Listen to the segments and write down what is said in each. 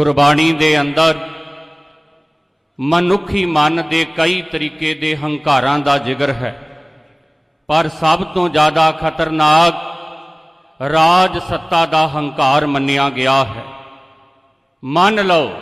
ਗੁਰਬਾਣੀ ਦੇ ਅੰਦਰ ਮਨੁੱਖੀ ਮਨ ਦੇ ਕਈ ਤਰੀਕੇ ਦੇ ਹੰਕਾਰਾਂ ਦਾ ਜ਼ਿਕਰ ਹੈ। ਪਰ ਸਭ ਤੋਂ ਜ਼ਿਆਦਾ ਖਤਰਨਾਕ ਰਾਜ ਸੱਤਾ ਦਾ ਹੰਕਾਰ ਮੰਨਿਆ ਗਿਆ ਹੈ। ਮੰਨ ਲਓ,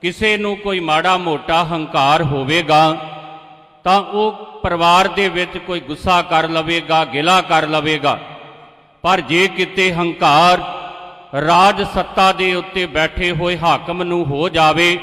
ਕਿਸੇ ਨੂੰ ਕੋਈ ਮਾੜਾ ਮੋਟਾ ਹੰਕਾਰ ਹੋਵੇਗਾ, ਤਾਂ ਉਹ ਪਰਿਵਾਰ ਦੇ ਵਿੱਚ ਕੋਈ ਗੁੱਸਾ ਕਰ ਲਵੇਗਾ, ਗਿਲਾ ਕਰ ਲਵੇਗਾ। ਪਰ ਜੇ ਕਿਤੇ ਹੰਕਾਰ ਰਾਜ ਸੱਤਾ ਦੇ ਉੱਤੇ ਬੈਠੇ ਹੋਏ ਹਾਕਮ ਨੂੰ ਹੋ ਜਾਵੇ,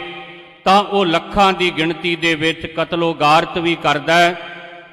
ਤਾਂ ਉਹ ਲੱਖਾਂ ਦੀ ਗਿਣਤੀ ਦੇ ਵਿੱਚ ਕਤਲੋਗਾਰਤ ਵੀ ਕਰਦਾ ਹੈ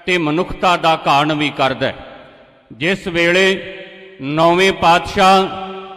ਤੇ ਮਨੁੱਖਤਾ ਦਾ ਕਾਰਨ ਵੀ ਕਰਦਾ ਹੈ। ਜਿਸ ਵੇਲੇ ਨੌਵੇਂ ਪਾਤਸ਼ਾਹ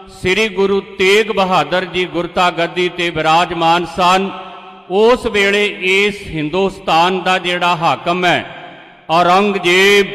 ਸ੍ਰੀ ਗੁਰੂ ਤੇਗ ਬਹਾਦਰ ਜੀ ਗੁਰਤਾ ਗੱਦੀ ਤੇ ਵਿਰਾਜਮਾਨ ਸਨ, ਉਸ ਵੇਲੇ ਇਸ ਹਿੰਦੁਸਤਾਨ ਦਾ ਜਿਹੜਾ ਹਾਕਮ ਹੈ, ਔਰੰਗਜ਼ੇਬ,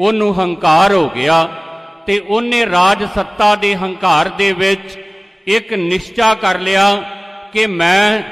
ਉਹਨੂੰ ਹੰਕਾਰ ਹੋ ਗਿਆ। ਤੇ ਉਹਨੇ ਰਾਜ ਸੱਤਾ ਦੇ ਹੰਕਾਰ ਦੇ ਵਿੱਚ ਇੱਕ ਨਿਸ਼ਚਾ ਕਰ ਲਿਆ ਕਿ ਮੈਂ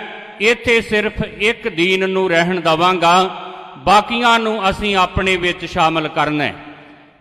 ਇੱਥੇ ਸਿਰਫ ਇੱਕ ਦੀਨ ਨੂੰ ਰਹਿਣ ਦਵਾਂਗਾ, ਬਾਕੀਆਂ ਨੂੰ ਅਸੀਂ ਆਪਣੇ ਵਿੱਚ ਸ਼ਾਮਲ ਕਰਨਾ ਹੈ।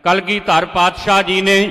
ਕਲਗੀਧਰ ਪਾਤਸ਼ਾਹ ਜੀ ਨੇ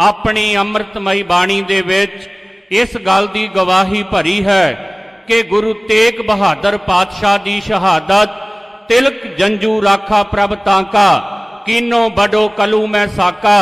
ਆਪਣੀ ਅੰਮ੍ਰਿਤਮਈ ਬਾਣੀ ਦੇ ਵਿੱਚ ਇਸ ਗੱਲ ਦੀ ਗਵਾਹੀ ਭਰੀ ਹੈ ਕਿ ਗੁਰੂ ਤੇਗ ਬਹਾਦਰ ਪਾਤਸ਼ਾਹ ਦੀ ਸ਼ਹਾਦਤ ਤਿਲਕ ਜੰਜੂ ਰਾਖਾ ਪ੍ਰਭ ਤਾਂਕਾ, ਕੀਨੋ ਬਡੋ ਕਲੂ ਮੈਂ ਸਾਕਾ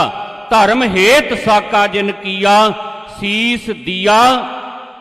ਧਰਮ ਹੇਤ ਸਾਕਾ ਜਿਨ ਕੀਆ, ਸੀਸ ਦਿਆ,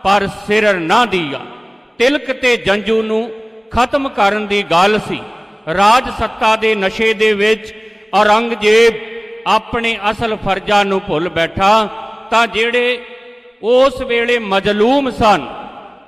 ਪਰ ਸਿਰ ਨਾ ਦਿਆ। ਤਿਲਕ ਤੇ ਜੰਜੂ ਨੂੰ ਖਤਮ ਕਰਨ ਦੀ ਗੱਲ ਸੀ। ਰਾਜ ਸੱਤਾ ਦੇ ਨਸ਼ੇ ਦੇ ਵਿੱਚ ਔਰੰਗਜ਼ੇਬ ਆਪਣੇ ਅਸਲ ਫਰਜ਼ਾਂ ਨੂੰ ਭੁੱਲ ਬੈਠਾ, ਤਾਂ ਜਿਹੜੇ ਉਸ ਵੇਲੇ ਮਜਲੂਮ ਸਨ।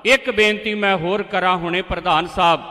ਇੱਕ ਬੇਨਤੀ ਮੈਂ ਹੋਰ ਕਰਾਂ ਹੁਣੇ ਪ੍ਰਧਾਨ ਸਾਹਿਬ,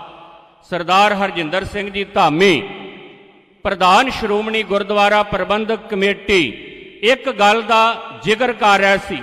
ਸਰਦਾਰ ਹਰਜਿੰਦਰ ਸਿੰਘ ਜੀ ਧਾਮੀ ਪ੍ਰਧਾਨ ਸ਼੍ਰੋਮਣੀ ਗੁਰਦੁਆਰਾ ਪ੍ਰਬੰਧਕ ਕਮੇਟੀ, ਇੱਕ ਗੱਲ ਦਾ ਜ਼ਿਕਰ ਕਰ ਰਿਹਾ ਸੀ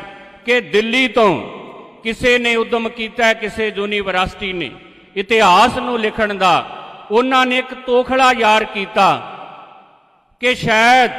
ਕਿ ਦਿੱਲੀ ਤੋਂ ਕਿਸੇ ਨੇ ਉਦਮ ਕੀਤਾ, ਕਿਸੇ ਯੂਨੀਵਰਸਿਟੀ ਨੇ। ਇਤਿਹਾਸ ਨੂੰ ਲਿਖਣ ਦਾ ਉਹਨਾਂ ਨੇ ਇੱਕ ਤੋਖੜਾ ਯਾਰ ਕੀਤਾ ਕਿ ਸ਼ਾਇਦ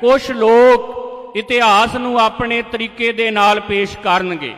ਕੁਝ ਲੋਕ ਇਤਿਹਾਸ ਨੂੰ ਆਪਣੇ ਤਰੀਕੇ ਦੇ ਨਾਲ ਪੇਸ਼ ਕਰਨਗੇ।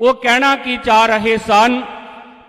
ਉਹ ਕਹਿਣਾ ਕੀ ਚਾਹ ਰਹੇ ਸਨ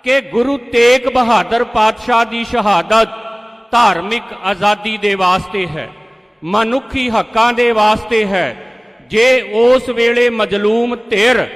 ਕਿ ਗੁਰੂ ਤੇਗ ਬਹਾਦਰ ਪਾਤਸ਼ਾਹ ਦੀ ਸ਼ਹਾਦਤ ਧਾਰਮਿਕ ਆਜ਼ਾਦੀ ਦੇ ਵਾਸਤੇ ਹੈ, ਮਨੁੱਖੀ ਹੱਕਾਂ ਦੇ ਵਾਸਤੇ ਹੈ। ਜੇ ਉਸ ਵੇਲੇ ਮਜਲੂਮ ਧਿਰ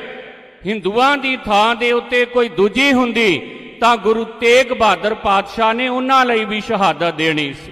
ਹਿੰਦੂਆਂ ਦੀ ਥਾਂ ਦੇ ਉੱਤੇ ਕੋਈ ਦੂਜੀ ਹੁੰਦੀ, ਤਾਂ ਗੁਰੂ ਤੇਗ ਬਹਾਦਰ ਪਾਤਸ਼ਾਹ ਨੇ ਉਹਨਾਂ ਲਈ ਵੀ ਸ਼ਹਾਦਤ ਦੇਣੀ ਸੀ।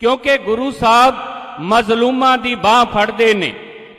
ਕਿਉਂਕਿ ਗੁਰੂ ਸਾਹਿਬ ਮਜ਼ਲੂਮਾਂ ਦੀ ਬਾਹ ਫੜਦੇ ਨੇ,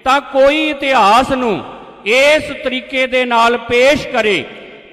ਤਾਂ ਕੋਈ ਇਤਿਹਾਸ ਨੂੰ ਇਸ ਤਰੀਕੇ ਦੇ ਨਾਲ ਪੇਸ਼ ਕਰੇ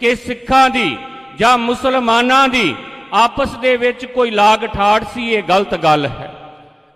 ਕਿ ਸਿੱਖਾਂ ਦੀ ਜਾਂ ਮੁਸਲਮਾਨਾਂ ਦੀ ਆਪਸ ਦੇ ਵਿੱਚ ਕੋਈ ਲਾਗ ਠਾੜ ਸੀ, ਇਹ ਗਲਤ ਗੱਲ ਹੈ।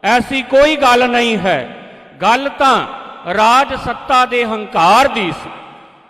ਐਸੀ ਕੋਈ ਗੱਲ ਨਹੀਂ ਹੈ। ਗੱਲ ਤਾਂ ਰਾਜ ਸੱਤਾ ਦੇ ਹੰਕਾਰ ਦੀ ਸੀ।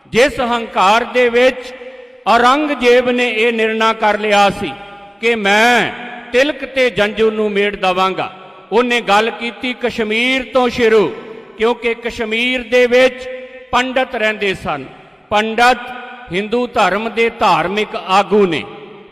ਜਿਸ ਹੰਕਾਰ ਦੇ ਵਿੱਚ ਔਰੰਗਜ਼ੇਬ ਨੇ ਇਹ ਨਿਰਣਾ ਕਰ ਲਿਆ ਸੀ ਕਿ ਮੈਂ ਤਿਲਕ ਤੇ ਜੰਜੂ ਨੂੰ ਮੇੜ ਦਵਾਂਗਾ। ਉਹਨੇ ਗੱਲ ਕੀਤੀ ਕਸ਼ਮੀਰ ਤੋਂ ਸ਼ੁਰੂ, ਕਿਉਂਕਿ ਕਸ਼ਮੀਰ ਦੇ ਵਿੱਚ ਪੰਡਤ ਰਹਿੰਦੇ ਸਨ। ਪੰਡਤ ਹਿੰਦੂ ਧਰਮ ਦੇ ਧਾਰਮਿਕ ਆਗੂ ਨੇ।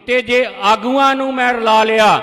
ਤੇ ਜੇ ਆਗੂਆਂ ਨੂੰ ਮੈਂ ਰਲਾ ਲਿਆ,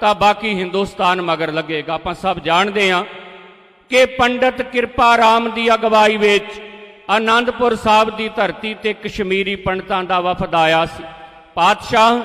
ਤਾਂ ਬਾਕੀ ਹਿੰਦੁਸਤਾਨ ਮਗਰ ਲੱਗੇਗਾ। ਆਪਾਂ ਸਭ ਜਾਣਦੇ ਹਾਂ ਕਿ ਪੰਡਤ ਕਿਰਪਾ ਰਾਮ ਦੀ ਅਗਵਾਈ ਵਿੱਚ ਆਨੰਦਪੁਰ ਸਾਹਿਬ ਦੀ ਧਰਤੀ ਤੇ ਕਸ਼ਮੀਰੀ ਪੰਡਤਾਂ ਦਾ ਵਫਦ ਆਇਆ ਸੀ। ਪਾਤਸ਼ਾਹ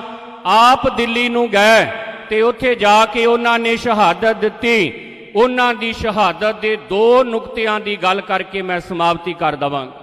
ਆਪ ਦਿੱਲੀ ਨੂੰ ਗਏ ਤੇ ਉੱਥੇ ਜਾ ਕੇ ਉਹਨਾਂ ਨੇ ਸ਼ਹਾਦਤ ਦਿੱਤੀ। ਉਹਨਾਂ ਦੀ ਸ਼ਹਾਦਤ ਦੇ ਦੋ ਨੁਕਤਿਆਂ ਦੀ ਗੱਲ ਕਰਕੇ ਮੈਂ ਸਮਾਪਤੀ ਕਰ ਦਵਾਂਗਾ।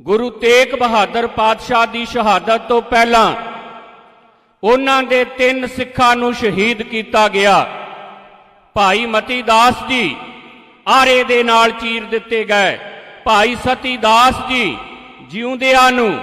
ਗੁਰੂ ਤੇਗ ਬਹਾਦਰ ਪਾਤਸ਼ਾਹ ਦੀ ਸ਼ਹਾਦਤ ਤੋਂ ਪਹਿਲਾਂ ਉਹਨਾਂ ਦੇ ਤਿੰਨ ਸਿੱਖਾਂ ਨੂੰ ਸ਼ਹੀਦ ਕੀਤਾ ਗਿਆ। ਭਾਈ ਮਤੀ ਦਾਸ ਜੀ ਆਰੇ ਦੇ ਨਾਲ ਚੀਰ ਦਿੱਤੇ ਗਏ। ਭਾਈ ਸਤੀ ਦਾਸ ਜੀ ਜਿਉਂਦਿਆਂ ਨੂੰ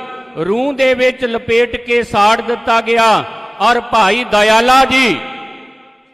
ਰੂਹ ਦੇ ਵਿੱਚ ਲਪੇਟ ਕੇ ਸਾੜ ਦਿੱਤਾ ਗਿਆ ਔਰ ਭਾਈ ਦਇਆਲਾ ਜੀ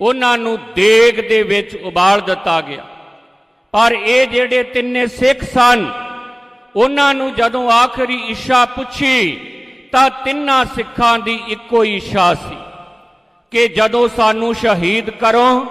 ਉਹਨਾਂ ਨੂੰ ਦੇਗ ਦੇ ਵਿੱਚ ਉਬਾਲ ਦਿੱਤਾ ਗਿਆ। ਪਰ ਇਹ ਜਿਹੜੇ ਤਿੰਨੇ ਸਿੱਖ ਸਨ ਉਹਨਾਂ ਨੂੰ ਜਦੋਂ ਆਖਰੀ ਇੱਛਾ ਪੁੱਛੀ, ਤਾਂ ਤਿੰਨਾਂ ਸਿੱਖਾਂ ਦੀ ਇੱਕੋ ਹੀ ਇੱਛਾ ਸੀ ਕਿ ਜਦੋਂ ਸਾਨੂੰ ਸ਼ਹੀਦ ਕਰੋ,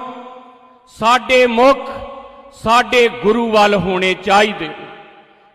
ਸਾਡੇ ਮੁਖ ਸਾਡੇ ਗੁਰੂ ਵੱਲ ਹੋਣੇ ਚਾਹੀਦੇ।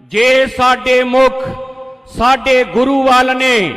ਜੇ ਸਾਡੇ ਮੁਖ ਸਾਡੇ ਗੁਰੂ ਵੱਲ ਨੇ,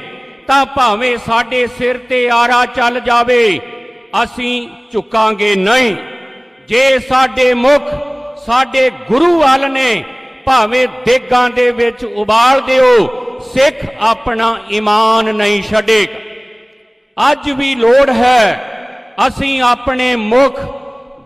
ਤਾਂ ਭਾਵੇਂ ਸਾਡੇ ਸਿਰ ਤੇ ਆਰਾ ਚੱਲ ਜਾਵੇ, ਅਸੀਂ ਝੁਕਾਂਗੇ ਨਹੀਂ। ਜੇ ਸਾਡੇ ਮੁਖ ਸਾਡੇ ਗੁਰੂ ਵੱਲ ਨੇ ਭਾਵੇਂ ਦੇਗਾਂ ਦੇ ਵਿੱਚ ਉਬਾਲ ਦਿਓ, ਸਿੱਖ ਆਪਣਾ ਈਮਾਨ ਨਹੀਂ ਛੱਡੇਗਾ। ਅੱਜ ਵੀ ਲੋੜ ਹੈ, ਅਸੀਂ ਆਪਣੇ ਮੁਖ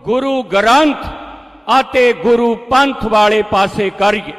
ਗੁਰੂ ਗ੍ਰੰਥ ਅਤੇ ਗੁਰੂ ਪੰਥ ਵਾਲੇ ਪਾਸੇ ਕਰੀਏ,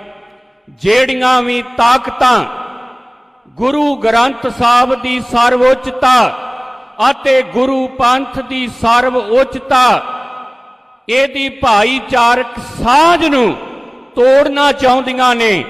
ਜਿਹੜੀਆਂ ਵੀ ਤਾਕਤਾਂ ਗੁਰੂ ਗ੍ਰੰਥ ਸਾਹਿਬ ਦੀ ਸਰਵਉੱਚਤਾ ਅਤੇ ਗੁਰੂ ਪੰਥ ਦੀ ਸਰਵਉੱਚਤਾ, ਇਹਦੀ ਭਾਈਚਾਰਕ ਸਾਂਝ ਨੂੰ ਤੋੜਨਾ ਚਾਹੁੰਦੀਆਂ ਨੇ।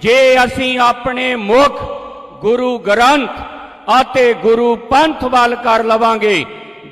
ਜੇ ਅਸੀਂ ਆਪਣੇ ਮੁਖ ਗੁਰੂ ਗ੍ਰੰਥ ਅਤੇ ਗੁਰੂ ਪੰਥ ਵੱਲ ਕਰ ਲਵਾਂਗੇ,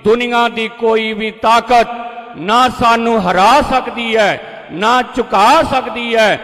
ਦੁਨੀਆ ਦੀ ਕੋਈ ਵੀ ਤਾਕਤ ਨਾ ਸਾਨੂੰ ਹਰਾ ਸਕਦੀ ਹੈ, ਨਾ ਝੁਕਾ ਸਕਦੀ ਹੈ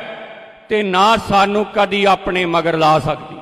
ਤੇ ਨਾ ਸਾਨੂੰ ਕਦੀ ਆਪਣੇ ਮਗਰ ਲਾ ਸਕਦੀ।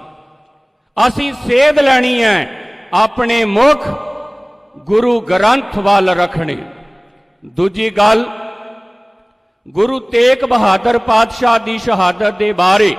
ਅਸੀਂ ਸੇਧ ਲੈਣੀ ਹੈ ਆਪਣੇ ਮੁਖ ਗੁਰੂ ਗ੍ਰੰਥ ਵੱਲ ਰੱਖਣੇ। ਦੂਜੀ ਗੱਲ ਗੁਰੂ ਤੇਗ ਬਹਾਦਰ ਪਾਤਸ਼ਾਹ ਦੀ ਸ਼ਹਾਦਤ ਦੇ ਬਾਰੇ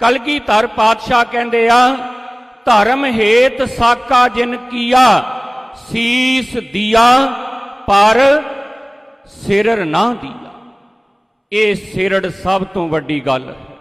ਕਲਗੀਧਰ ਪਾਤਸ਼ਾਹ ਕਹਿੰਦੇ ਆ, ਧਰਮ ਹੇਤ ਸਾਕਾ ਜਿਨ ਕੀਆ, ਸੀਸ ਦਿਆ, ਪਰ ਸਿਰਰ ਨਾ ਦਿਆ। ਇਹ ਸਿਰੜ ਸਭ ਤੋਂ ਵੱਡੀ ਗੱਲ ਹੈ।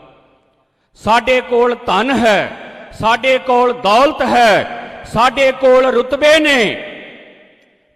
ਸਾਡੇ ਕੋਲ ਧਨ ਹੈ, ਸਾਡੇ ਕੋਲ ਦੌਲਤ ਹੈ, ਸਾਡੇ ਕੋਲ ਰੁਤਬੇ ਨੇ,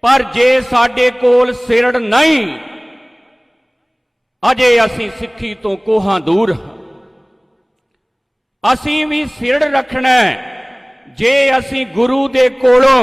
ਪਰ ਜੇ ਸਾਡੇ ਕੋਲ ਸਿਰੜ ਨਹੀਂ ਅਜੇ ਅਸੀਂ ਸਿੱਖੀ ਤੋਂ ਕੋਹਾਂ ਦੂਰ ਹਾਂ। ਅਸੀਂ ਵੀ ਸਿਰੜ ਰੱਖਣਾ ਜੇ ਅਸੀਂ ਗੁਰੂ ਦੇ ਕੋਲੋਂ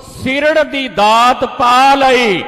ਸਿਰੜ ਦੀ ਦਾਤ ਪਾ ਲਈ,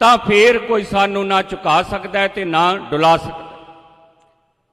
ਤਾਂ ਫੇਰ ਕੋਈ ਸਾਨੂੰ ਨਾ ਝੁਕਾ ਸਕਦਾ ਹੈ ਤੇ ਨਾ ਡੁਲਾ ਸਕਦਾ।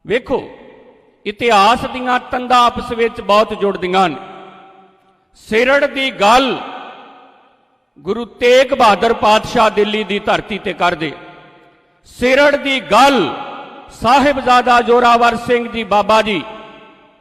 ਵੇਖੋ, ਇਤਿਹਾਸ ਦੀਆਂ ਤੰਦਾਂ ਆਪਸ ਵਿੱਚ ਬਹੁਤ ਜੁੜਦੀਆਂ ਨੇ ਸਿਰੜ ਦੀ ਗੱਲ ਗੁਰੂ ਤੇਗ ਬਹਾਦਰ ਪਾਤਸ਼ਾਹ ਦਿੱਲੀ ਦੀ ਧਰਤੀ ਤੇ ਕਰਦੇ ਸਿਰੜ ਦੀ ਗੱਲ ਸਾਹਿਬਜ਼ਾਦਾ ਜੋਰਾਵਰ ਸਿੰਘ ਜੀ ਬਾਬਾ ਜੀ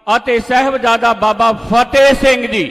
ਅਤੇ ਸਾਹਿਬਜ਼ਾਦਾ ਬਾਬਾ ਫਤਿਹ ਸਿੰਘ ਜੀ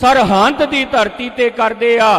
ਸਰਹੰਦ ਦੀ ਧਰਤੀ ਤੇ ਕਰਦੇ ਆ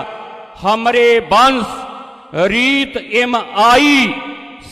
ਹਮਰੇ ਬੰਸ, ਰੀਤ ਇਮ ਆਈ,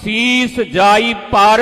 ਸੀਸ ਜਾਈ ਪਰ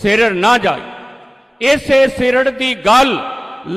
ਸਿਰ ਨਾ ਜਾਈ। ਇਸੇ ਸਿਰੜ ਦੀ ਗੱਲ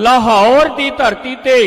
ਲਾਹੌਰ ਦੀ ਧਰਤੀ ਤੇ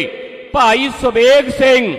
ਭਾਈ ਸੁਬੇਗ ਸਿੰਘ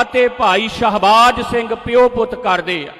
ਅਤੇ ਭਾਈ ਸ਼ਹਬਾਜ ਸਿੰਘ ਪਿਓ ਪੁੱਤ ਕਰਦੇ ਆ।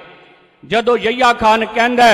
ਜਦੋਂ ਯਈਆ ਖਾਨ ਕਹਿੰਦਾ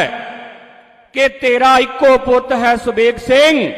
ਕਿ ਤੇਰਾ ਇੱਕੋ ਪੁੱਤ ਹੈ ਸੁਬੇਗ ਸਿੰਘ,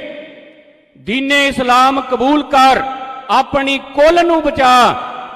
ਦੀਨੇ ਇਸਲਾਮ ਕਬੂਲ ਕਰ, ਆਪਣੀ ਕੁੱਲ ਨੂੰ ਬਚਾ,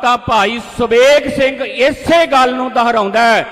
ਤਾਂ ਭਾਈ ਸੁਬੇਗ ਸਿੰਘ ਇਸੇ ਗੱਲ ਨੂੰ ਦੁਹਰਾਉਂਦਾ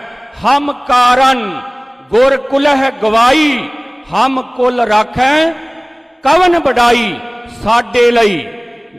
ਹਮ ਕਾਰਨ ਗੁਰ ਕੁਲਹ ਗਵਾਈ ਹਮ ਕੁਲ ਰਾਖੈ ਕਵਨ ਬੜਾਈ ਸਾਡੇ ਲਈ।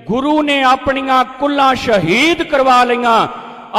ਗੁਰੂ ਨੇ ਆਪਣੀਆਂ ਕੁੱਲਾਂ ਸ਼ਹੀਦ ਕਰਵਾ ਲਈਆਂ,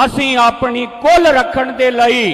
ਅਸੀਂ ਆਪਣੀ ਕੁੱਲ ਰੱਖਣ ਦੇ ਲਈ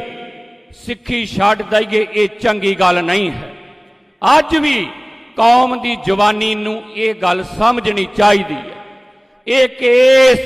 ਸਿੱਖੀ ਛੱਡ ਦਈਏ, ਇਹ ਚੰਗੀ ਗੱਲ ਨਹੀਂ ਹੈ। ਅੱਜ ਵੀ ਕੌਮ ਦੀ ਜਵਾਨੀ ਨੂੰ ਇਹ ਗੱਲ ਸਮਝਣੀ ਚਾਹੀਦੀ ਹੈ। ਇਹ ਕੇਸ,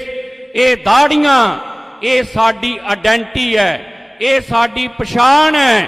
ਇਹ ਦਾੜੀਆਂ, ਇਹ ਸਾਡੀ ਆਇਡੈਂਟੀ ਹੈ, ਇਹ ਸਾਡੀ ਪਛਾਣ ਹੈ।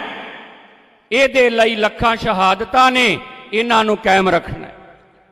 ਇਹਦੇ ਲਈ ਲੱਖਾਂ ਸ਼ਹਾਦਤਾਂ ਨੇ, ਇਹਨਾਂ ਨੂੰ ਕਾਇਮ ਰੱਖਣਾ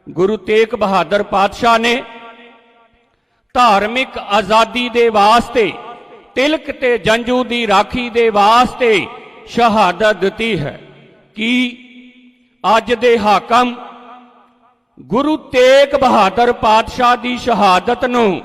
ਗੁਰੂ ਤੇਗ ਬਹਾਦਰ ਪਾਤਸ਼ਾਹ ਨੇ ਧਾਰਮਿਕ ਆਜ਼ਾਦੀ ਦੇ ਵਾਸਤੇ ਤਿਲਕ ਤੇ ਜੰਜੂ ਦੀ ਰਾਖੀ ਦੇ ਵਾਸਤੇ ਸ਼ਹਾਦਤ ਦਿੱਤੀ ਹੈ। ਕਿ ਅੱਜ ਦੇ ਹਾਕਮ ਗੁਰੂ ਤੇਗ ਬਹਾਦਰ ਪਾਤਸ਼ਾਹ ਦੀ ਸ਼ਹਾਦਤ ਨੂੰ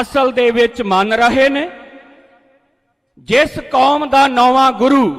ਅਸਲ ਦੇ ਵਿੱਚ ਮੰਨ ਰਹੇ ਨੇ? ਜਿਸ ਕੌਮ ਦਾ ਨੌਵਾਂ ਗੁਰੂ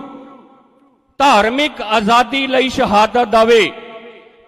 ਧਾਰਮਿਕ ਆਜ਼ਾਦੀ ਲਈ ਸ਼ਹਾਦਤ ਦਵੇ,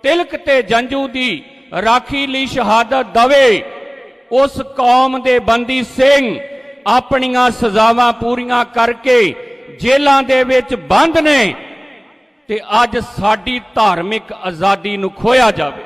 ਤਿਲਕ ਤੇ ਜੰਜੂ ਦੀ ਰਾਖੀ ਲਈ ਸ਼ਹਾਦਤ ਦਵੇ, ਉਸ ਕੌਮ ਦੇ ਬੰਦੀ ਸਿੰਘ ਆਪਣੀਆਂ ਸਜ਼ਾਵਾਂ ਪੂਰੀਆਂ ਕਰਕੇ ਜੇਲ੍ਹਾਂ ਦੇ ਵਿੱਚ ਬੰਦ ਨੇ ਤੇ ਅੱਜ ਸਾਡੀ ਧਾਰਮਿਕ ਆਜ਼ਾਦੀ ਨੂੰ ਖੋਇਆ ਜਾਵੇ।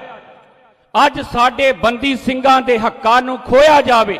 ਅੱਜ ਸਾਡੇ ਬੰਦੀ ਸਿੰਘਾਂ ਦੇ ਹੱਕਾਂ ਨੂੰ ਖੋਇਆ ਜਾਵੇ।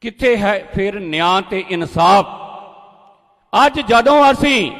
ਕਿੱਥੇ ਹੈ ਫਿਰ ਨਿਆਂ ਤੇ ਇਨਸਾਫ? ਅੱਜ ਜਦੋਂ ਅਸੀਂ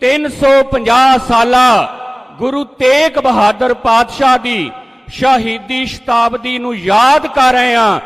350 ਸਾਲਾ ਗੁਰੂ ਤੇਗ ਬਹਾਦਰ ਪਾਤਸ਼ਾਹ ਦੀ ਸ਼ਹੀਦੀ ਸ਼ਤਾਬਦੀ ਨੂੰ ਯਾਦ ਕਰ ਰਹੇ ਹਾਂ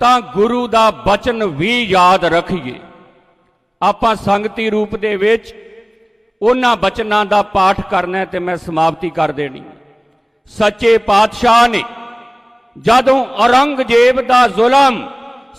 ਤਾਂ ਗੁਰੂ ਦਾ ਬਚਨ ਵੀ ਯਾਦ ਰੱਖੀਏ। ਆਪਾਂ ਸੰਗਤੀ ਰੂਪ ਦੇ ਵਿੱਚ ਉਹਨਾਂ ਬਚਨਾਂ ਦਾ ਪਾਠ ਕਰਨਾ ਹੈ ਤੇ ਮੈਂ ਸਮਾਪਤੀ ਕਰ ਦੇਣੀ ਸੱਚੇ ਪਾਤਸ਼ਾਹ ਨੇ ਜਦੋਂ ਔਰੰਗਜ਼ੇਬ ਦਾ ਜ਼ੁਲਮ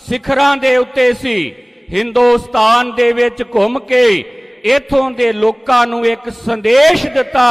ਸਿਖਰਾਂ ਦੇ ਉੱਤੇ ਸੀ, ਹਿੰਦੁਸਤਾਨ ਦੇ ਵਿੱਚ ਘੁੰਮ ਕੇ ਇਥੋਂ ਦੇ ਲੋਕਾਂ ਨੂੰ ਇੱਕ ਸੰਦੇਸ਼ ਦਿੱਤਾ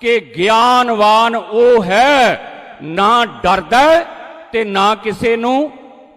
ਕਿ ਗਿਆਨਵਾਨ ਉਹ ਹੈ, ਨਾ ਡਰਦਾ ਹੈ ਤੇ ਨਾ ਕਿਸੇ ਨੂੰ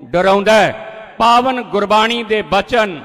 ਡਰਾਉਂਦਾ ਹੈ। ਪਾਵਨ ਗੁਰਬਾਣੀ ਦੇ ਬਚਨ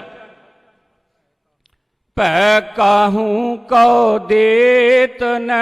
ਭੈ ਕਾਹੂ ਕਉ ਦੇਤ ਨ,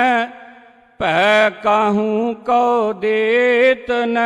ਭੈ ਕਾਹੂ ਕਉ ਦੇਤ ਨ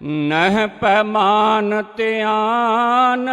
ਨਹਿ ਪੈਮਾਨ ਧਿਆਨ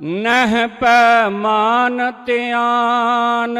ਨਹਿ ਪੈਮਾਨ ਧਿਆਨ।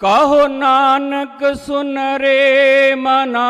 ਕਹੋ ਨਾਨਕ ਸੁਨ ਰੇ ਮਨਾ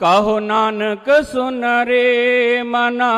ਕਹੋ ਨਾਨਕ ਸੁਨ ਰੇ ਮਨਾ।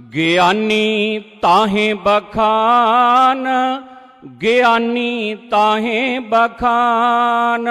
ਗਿਆਨੀ ਤਾਹੇ ਬਖਾਨ, ਗਿਆਨੀ ਤਾਹੇ ਬਖਾਨ।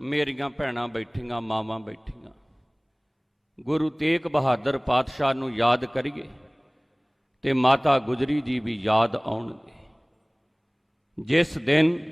ਮੇਰੀਆਂ ਭੈਣਾਂ ਬੈਠੀਆਂ, ਮਾਵਾਂ ਬੈਠੀਆਂ। ਗੁਰੂ ਤੇਗ ਬਹਾਦਰ ਪਾਤਸ਼ਾਹ ਨੂੰ ਯਾਦ ਕਰੀਏ ਤੇ ਮਾਤਾ ਗੁਜਰੀ ਜੀ ਵੀ ਯਾਦ ਆਉਣਗੇ। ਜਿਸ ਦਿਨ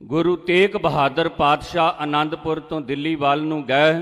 ਗੁਰੂ ਤੇਗ ਬਹਾਦਰ ਪਾਤਸ਼ਾਹ ਆਨੰਦਪੁਰ ਤੋਂ ਦਿੱਲੀ ਵੱਲ ਨੂੰ ਗਏ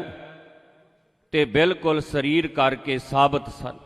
ਤੇ ਬਿਲਕੁਲ ਸਰੀਰ ਕਰਕੇ ਸਾਬਤ ਸਨ।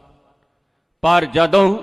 ਪਰ ਜਦੋਂ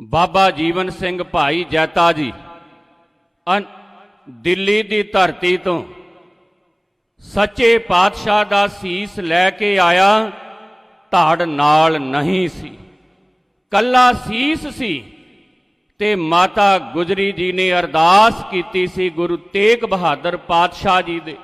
ਬਾਬਾ ਜੀਵਨ ਸਿੰਘ ਭਾਈ ਜੈਤਾ ਜੀ ਦਿੱਲੀ ਦੀ ਧਰਤੀ ਤੋਂ ਸੱਚੇ ਪਾਤਸ਼ਾਹ ਦਾ ਸੀਸ ਲੈ ਕੇ ਆਇਆ, ਧੜ ਨਾਲ ਨਹੀਂ ਸੀ। ਕੱਲਾ ਸੀਸ ਸੀ। ਤੇ ਮਾਤਾ ਗੁਜਰੀ ਜੀ ਨੇ ਅਰਦਾਸ ਕੀਤੀ ਸੀ ਗੁਰੂ ਤੇਗ ਬਹਾਦਰ ਪਾਤਸ਼ਾਹ ਜੀ ਦੇ।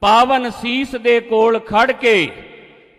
ਪਾਵਨ ਸੀਸ ਦੇ ਕੋਲ ਖੜ ਕੇ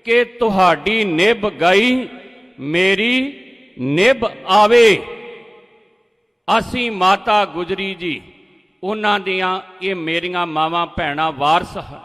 ਕਿ ਤੁਹਾਡੀ ਨਿਭ ਗਈ, ਮੇਰੀ ਨਿਭ ਆਵੇ। ਅਸੀਂ ਮਾਤਾ ਗੁਜਰੀ ਜੀ, ਉਹਨਾਂ ਦੀਆਂ ਇਹ ਮੇਰੀਆਂ ਮਾਵਾਂ ਭੈਣਾਂ ਵਾਰਸ ਹਨ।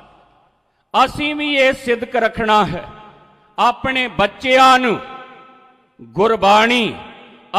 ਅਸੀਂ ਵੀ ਇਹ ਸਿੱਧਕ ਰੱਖਣਾ ਹੈ। ਆਪਣੇ ਬੱਚਿਆਂ ਨੂੰ ਗੁਰਬਾਣੀ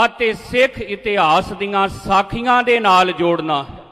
ਅਤੇ ਸਿੱਖ ਇਤਿਹਾਸ ਦੀਆਂ ਸਾਖੀਆਂ ਦੇ ਨਾਲ ਜੋੜਨਾ। ਹੈ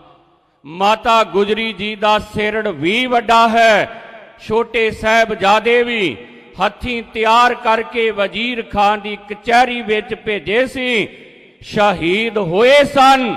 ਮਾਤਾ ਗੁਜਰੀ ਜੀ ਦਾ ਸਿਰੜ ਵੀ ਵੱਡਾ ਹੈ। ਛੋਟੇ ਸਾਹਿਬਜ਼ਾਦੇ ਵੀ ਹੱਥੀਂ ਤਿਆਰ ਕਰਕੇ ਵਜ਼ੀਰ ਖਾਨ ਦੀ ਕਚਹਿਰੀ ਵਿੱਚ ਭੇਜੇ ਸੀ। ਸ਼ਹੀਦ ਹੋਏ ਸਨ।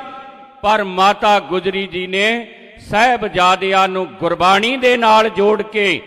ਪਰ ਮਾਤਾ ਗੁਜਰੀ ਜੀ ਨੇ ਸਾਹਿਬਜ਼ਾਦਿਆਂ ਨੂੰ ਗੁਰਬਾਣੀ ਦੇ ਨਾਲ ਜੋੜ ਕੇ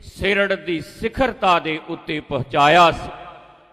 ਸਿਰੜ ਦੀ ਸਿਖਰਤਾ ਦੇ ਉੱਤੇ ਪਹੁੰਚਾਇਆ ਸੀ।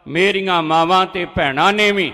ਮੇਰੀਆਂ ਮਾਵਾਂ ਤੇ ਭੈਣਾਂ ਨੇ ਵੀ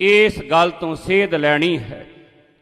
ਇਸ ਗੱਲ ਤੋਂ ਸੇਧ ਲੈਣੀ ਹੈ।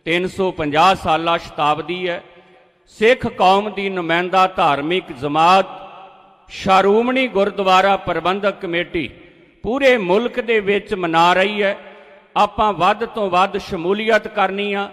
350 ਸਾਲਾ ਸ਼ਤਾਬਦੀ ਹੈ। ਸਿੱਖ ਕੌਮ ਦੀ ਨੁਮਾਇੰਦਾ ਧਾਰਮਿਕ ਜਮਾਤ, ਸ਼ਾਰੂਮਣੀ ਗੁਰਦੁਆਰਾ ਪ੍ਰਬੰਧਕ ਕਮੇਟੀ ਪੂਰੇ ਮੁਲਕ ਦੇ ਵਿੱਚ ਮਨਾ ਰਹੀ ਹੈ। ਆਪਾਂ ਵੱਧ ਤੋਂ ਵੱਧ ਸ਼ਮੂਲੀਅਤ ਕਰਨੀ ਆ।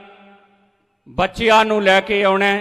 ਬੱਚਿਆਂ ਨੂੰ ਲੈ ਕੇ ਆਉਣਾ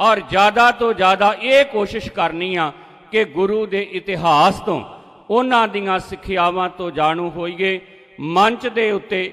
ਔਰ ਜ਼ਿਆਦਾ ਤੋਂ ਜ਼ਿਆਦਾ ਇਹ ਕੋਸ਼ਿਸ਼ ਕਰਨੀ ਆ ਕਿ ਗੁਰੂ ਦੇ ਇਤਿਹਾਸ ਤੋਂ ਉਹਨਾਂ ਦੀਆਂ ਸਿੱਖਿਆਵਾਂ ਤੋਂ ਜਾਣੂ ਹੋਈਏ। ਮੰਚ ਦੇ ਉੱਤੇ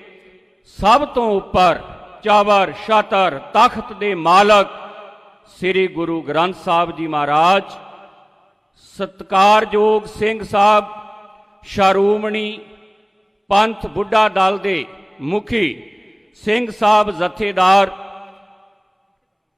ਸਭ ਤੋਂ ਉੱਪਰ ਚਾਵਰ, ਸ਼ਾਤਰ, ਤਖਤ ਦੇ ਮਾਲਕ ਸ੍ਰੀ ਗੁਰੂ ਗ੍ਰੰਥ ਸਾਹਿਬ ਜੀ ਮਹਾਰਾਜ, ਸਤਕਾਰਯੋਗ ਸਿੰਘ ਸਾਹਿਬ, ਸ਼ਾਰੂਮਣੀ ਪੰਥ ਬੁੱਢਾ ਦਲ ਦੇ ਮੁਖੀ ਸਿੰਘ ਸਾਹਿਬ ਜਥੇਦਾਰ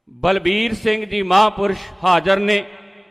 ਬਲਬੀਰ ਸਿੰਘ ਜੀ ਮਹਾਂਪੁਰਸ਼ ਹਾਜ਼ਰ ਨੇ।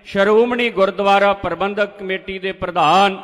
ਸ਼੍ਰੋਮਣੀ ਗੁਰਦੁਆਰਾ ਪ੍ਰਬੰਧਕ ਕਮੇਟੀ ਦੇ ਪ੍ਰਧਾਨ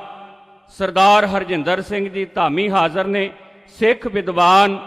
ਸਰਦਾਰ ਹਰਜਿੰਦਰ ਸਿੰਘ ਜੀ ਧਾਮੀ ਹਾਜ਼ਰ ਨੇ, ਸਿੱਖ ਵਿਦਵਾਨ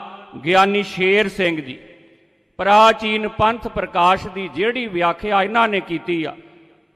ਗਿਆਨੀ ਸ਼ੇਰ ਸਿੰਘ ਜੀ। ਪ੍ਰਾਚੀਨ ਪੰਥ ਪ੍ਰਕਾਸ਼ ਦੀ ਜਿਹੜੀ ਵਿਆਖਿਆ ਇਹਨਾਂ ਨੇ ਕੀਤੀ ਆ,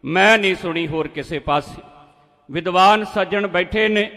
ਮੈਂ ਨਹੀਂ ਸੁਣੀ ਹੋਰ ਕਿਸੇ ਪਾਸੇ। ਵਿਦਵਾਨ ਸੱਜਣ ਬੈਠੇ ਨੇ।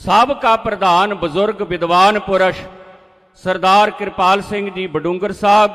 ਸਾਬਕਾ ਪ੍ਰਧਾਨ ਬਜ਼ੁਰਗ ਵਿਦਵਾਨ ਪੁਰਸ਼ ਸਰਦਾਰ ਕਿਰਪਾਲ ਸਿੰਘ ਜੀ ਬਡੂੰਗਰ ਸਾਹਿਬ,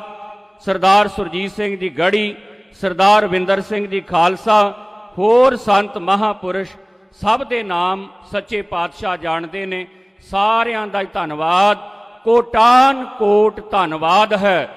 ਸਰਦਾਰ ਸੁਰਜੀਤ ਸਿੰਘ ਜੀ ਗੜੀ ਸਰਦਾਰ ਵਿੰਦਰ ਸਿੰਘ ਜੀ ਖਾਲਸਾ, ਹੋਰ ਸੰਤ ਮਹਾਪੁਰਸ਼, ਸਭ ਦੇ ਨਾਮ ਸੱਚੇ ਪਾਤਸ਼ਾਹ ਜਾਣਦੇ ਨੇ। ਸਾਰਿਆਂ ਦਾ ਹੀ ਧੰਨਵਾਦ। ਕੋਟਾਨ ਕੋਟ ਧੰਨਵਾਦ ਹੈ।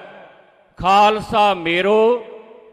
ਖਾਲਸਾ ਮੇਰੋ,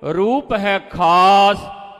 ਰੂਪ ਹੈ ਖਾਸ।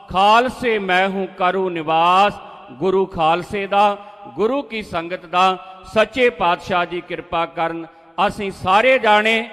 ਖਾਲਸੇ ਮੈਂ ਹੂੰ ਕਰੂ ਨਿਵਾਸ। ਗੁਰੂ ਖਾਲਸੇ ਦਾ, ਗੁਰੂ ਕੀ ਸੰਗਤ ਦਾ ਸੱਚੇ ਪਾਤਸ਼ਾਹ ਜੀ ਕਿਰਪਾ ਕਰਨ। ਅਸੀਂ ਸਾਰੇ ਜਾਣੇ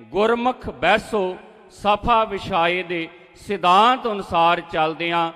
ਗੁਰਮੁਖ ਬੈਸੋ ਸਫਾ ਵਿਛਾਏ ਦੇ ਸਿਧਾਂਤ ਅਨੁਸਾਰ ਚੱਲਦਿਆਂ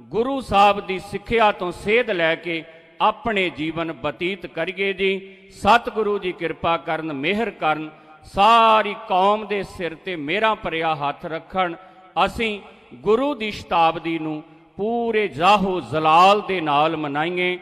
ਗੁਰੂ ਸਾਹਿਬ ਦੀ ਸਿੱਖਿਆ ਤੋਂ ਸੇਧ ਲੈ ਕੇ ਆਪਣੇ ਜੀਵਨ ਬਤੀਤ ਕਰੀਏ ਜੀ। ਸਤਿਗੁਰੂ ਜੀ ਕਿਰਪਾ ਕਰਨ, ਮਿਹਰ ਕਰਨ, ਸਾਰੀ ਕੌਮ ਦੇ ਸਿਰ ਤੇ ਮੇਰਾ ਭਰਿਆ ਹੱਥ ਰੱਖਣ। ਅਸੀਂ ਗੁਰੂ ਦੀ ਸ਼ਤਾਬਦੀ ਨੂੰ ਪੂਰੇ ਜਾਹੋ ਜ਼ਲਾਲ ਦੇ ਨਾਲ ਮਨਾਈਏ।